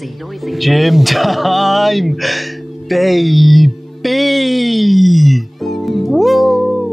noisy, noisy. Gym time, baby! Woo!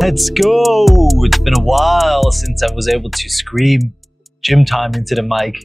Let's go! It's been a while since I was able to scream gym time into the mic.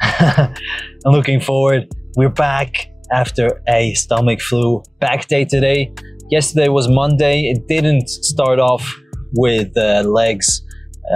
I'm looking forward. We're back after a stomach flu. Back day today. Yesterday was Monday. It didn't start off with uh, legs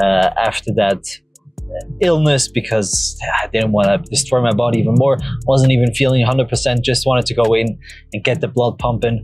uh, after that illness because I didn't want to destroy my body even more. Wasn't even feeling 100%. Just wanted to go in and get the blood pumping,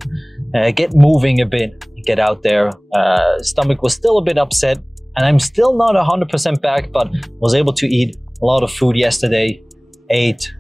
uh, get moving a bit, get out there. Uh, stomach was still a bit upset, and I'm still not 100% back, but was able to eat a lot of food yesterday. Ate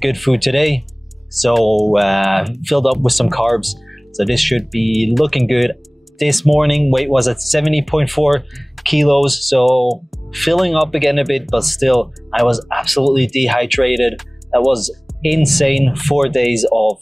good food today, so uh, filled up with some carbs. So this should be looking good. This morning weight was at 70.4 kilos, so filling up again a bit, but still, I was absolutely dehydrated. That was insane. Four days of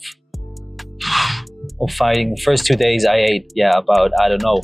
of fighting. The first two days, I ate yeah about I don't know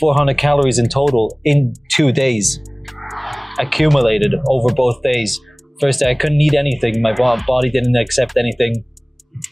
400 calories in total in two days, accumulated over both days. First day, I couldn't eat anything. My body didn't accept anything,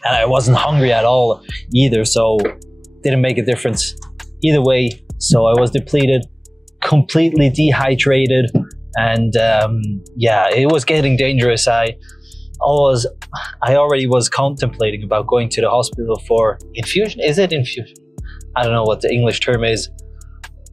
and I wasn't hungry at all either. So, didn't make a difference either way. So I was depleted completely dehydrated and um, yeah it was getting dangerous. I was i already was contemplating about going to the hospital for infusion. Is it infusion? I don't know what the english term is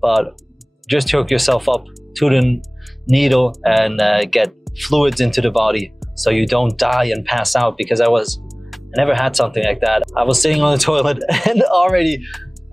but just hook yourself up to the needle and uh, get fluids into the body so you don't die and pass out because i was i never had something like that. I was sitting on the toilet and already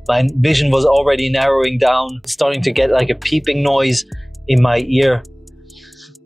my vision was already narrowing down, starting to get like a peeping noise in my ear.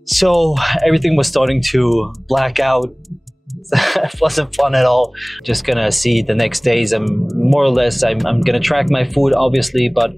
So everything was starting to black out. it wasn't fun at all. Just gonna see the next days. I'm more or less, I'm, I'm gonna track my food obviously, but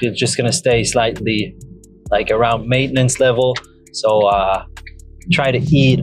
it's just gonna stay slightly like around maintenance level. So uh, try to eat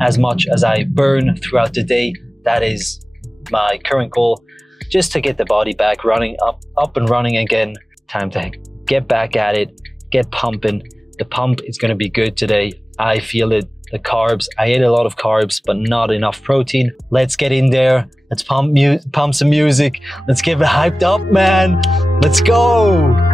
as much as I burn throughout the day. That is my current goal just to get the body back running up, up and running again. Time to get back at it, get pumping. The pump is going to be good today. I feel it. The carbs, I ate a lot of carbs, but not enough protein. Let's get in there. Let's pump, pump some music. Let's get hyped up, man. Let's go.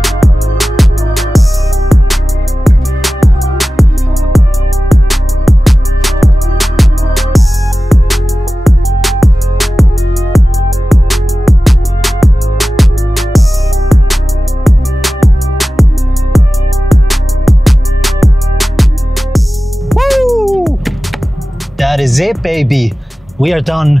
Is it, baby. We are done.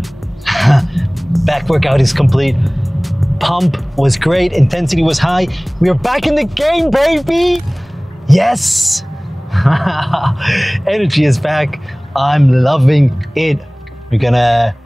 Back workout is complete. Pump was great. Intensity was high. We are back in the game, baby. Yes. Energy is back. I'm loving it. We're gonna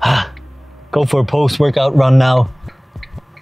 uh, go for a post-workout run now.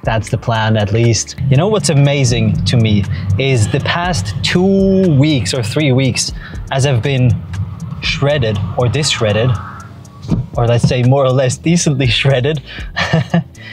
That's the plan, at least. You know what's amazing to me is the past two weeks or three weeks, as I've been shredded or disshredded, or let's say more or less decently shredded.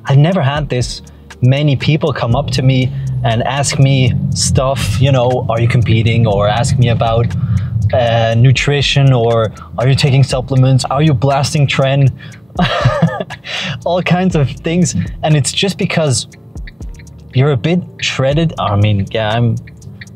I've never had this many people come up to me and ask me stuff, you know, are you competing or ask me about uh, nutrition or are you taking supplements? Are you blasting tren? All kinds of things. And it's just because you're a bit shredded. I mean, yeah, I'm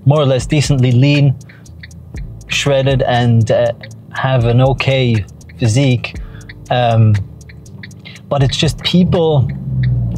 more or less decently lean, shredded, and uh, have an okay physique. Um, but it's just people,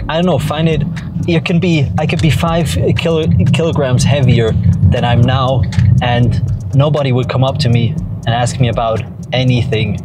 I don't know, find it, you can be, I could be five kilo, kilograms heavier than I'm now, and nobody would come up to me and ask me about anything,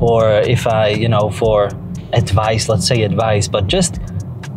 or if I, you know, for advice, let's say advice, but just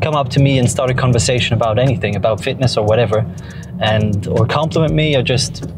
come up to me and start a conversation about anything, about fitness or whatever, and or compliment me or just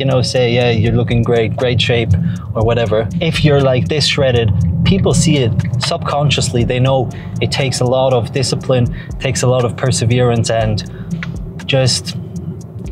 you know, say, yeah, you're looking great, great shape, or whatever. If you're like this shredded, people see it subconsciously. They know it takes a lot of discipline, takes a lot of perseverance, and just,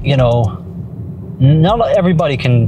you know, not everybody can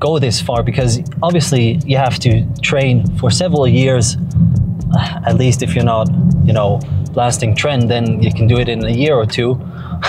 go this far because obviously you have to train for several years. At least if you're not, you know, lasting tren, then you can do it in a year or two.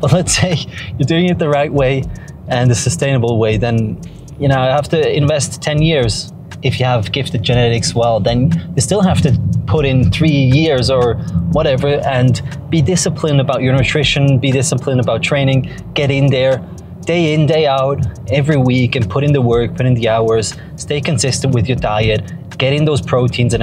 but let's say you're doing it the right way and a sustainable way, then you know, you have to invest 10 years. If you have gifted genetics, well, then you still have to put in three years or whatever and be disciplined about your nutrition, be disciplined about training, get in there day in, day out, every week and put in the work, put in the hours, stay consistent with your diet, get in those proteins and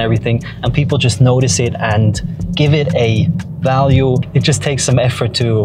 everything, and people just notice it and give it a value. It just takes some effort to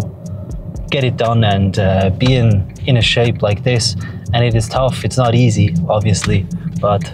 get it done and uh, be in, in a shape like this. And it is tough, it's not easy, obviously, but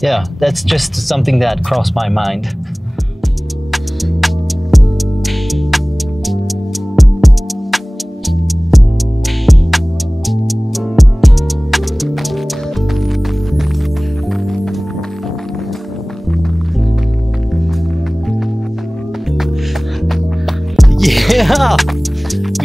yeah, that's just something that crossed my mind.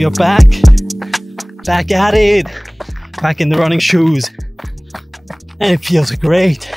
Are back, back at it, back in the running shoes, and it feels great.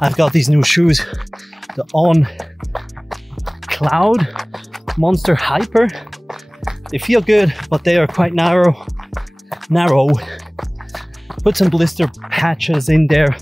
I've got these new shoes, the On Cloud Monster Hyper. They feel good, but they are quite narrow. Narrow. Put some blister patches in there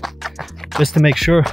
just to make sure.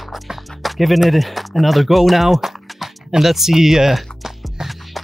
Giving it another go now, and let's see. Uh,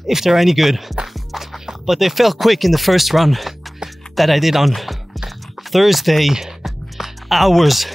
if they're any good. But they felt quick in the first run that I did on Thursday, hours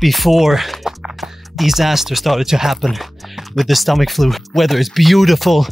before disaster started to happen with the stomach flu. Weather is beautiful,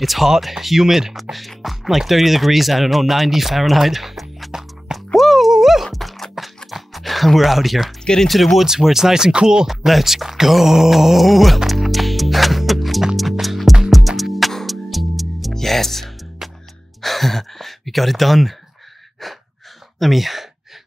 it's hot, humid, like 30 degrees, I don't know, 90 Fahrenheit. Woo! woo. And we're out here. Get into the woods where it's nice and cool. Let's go! Yes. We got it done. Let me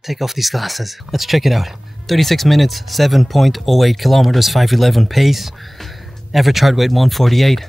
take off these glasses. Let's check it out. 36 minutes, 7.08 kilometers, 511 pace. Average heart rate 148.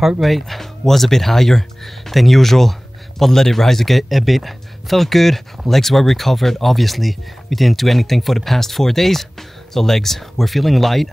Heart rate was a bit higher than usual, but let it rise a bit. Felt good. Legs were recovered. Obviously, we didn't do anything for the past four days, so legs were feeling light,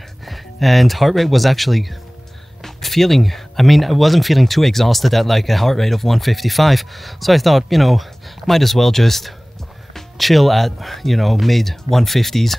and heart rate was actually feeling, I mean, I wasn't feeling too exhausted at like a heart rate of 155. So I thought, you know, might as well just chill at, you know, mid 150s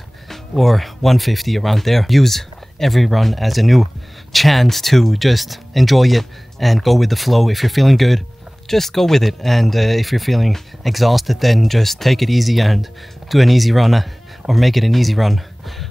or 150 around there. Use every run as a new chance to just enjoy it and go with the flow. If you're feeling good, just go with it. And uh, if you're feeling exhausted, then just take it easy and do an easy run uh, or make it an easy run.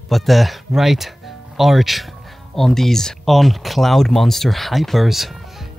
But the right arch on these on Cloud Monster Hypers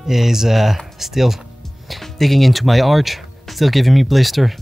is uh, still digging into my arch, still giving me blister,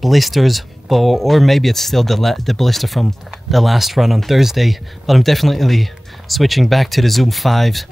blisters, or, or maybe it's still the, the blister from the last run on Thursday, but I'm definitely switching back to the Zoom 5s,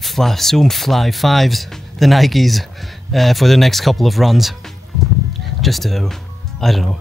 Fly, Zoom Fly 5s, the Nikes, uh, for the next couple of runs. Just to, I don't know,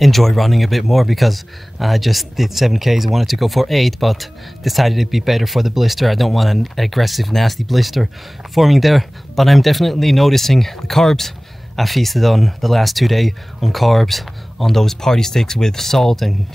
enjoy running a bit more because I just did 7Ks. I wanted to go for 8, but decided it'd be better for the blister. I don't want an aggressive, nasty blister forming there, but I'm definitely noticing the carbs. I feasted on the last two days on carbs, on those party sticks with salt, and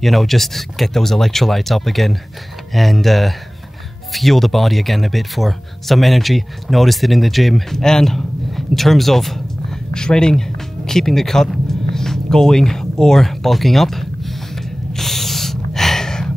you know, just get those electrolytes up again and uh, fuel the body again a bit for some energy. Noticed it in the gym, and in terms of shredding, keeping the cut going or bulking up.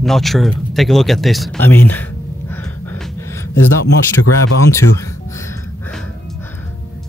Not sure. Take a look at this. I mean, there's not much to grab onto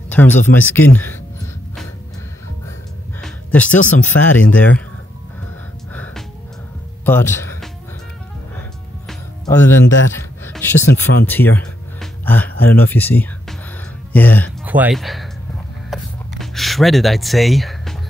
in terms of my skin. There's still some fat in there, but other than that, it's just in front here. Ah, I don't know if you see. Yeah, quite shredded, I'd say.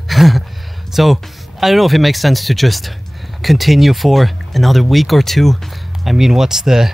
So I don't know if it makes sense to just continue for another week or two. I mean, what's the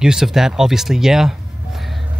use of that? Obviously, yeah,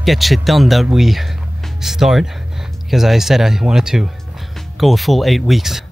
get shit done that we start because I said I wanted to go a full eight weeks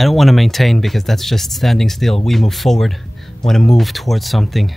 I don't want to maintain because that's just standing still. We move forward. I want to move towards something.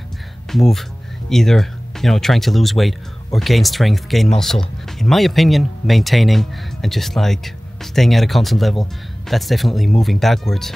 Move either, you know, trying to lose weight or gain strength, gain muscle. In my opinion, maintaining and just like staying at a constant level, that's definitely moving backwards.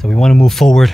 So we want to move forward,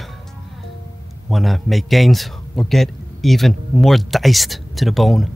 want to make gains or get even more diced to the bone.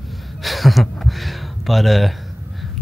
but uh,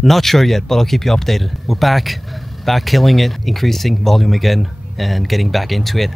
not sure yet, but I'll keep you updated. We're back, back killing it, increasing volume again and getting back into it.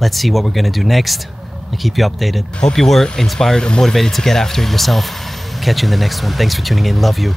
Let's see what we're going to do next and keep you updated. Hope you were inspired or motivated to get after it yourself. Catch you in the next one. Thanks for tuning in. Love you.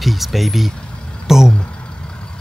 Peace, baby. Boom.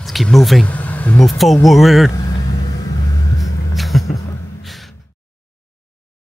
Let's keep moving and move forward.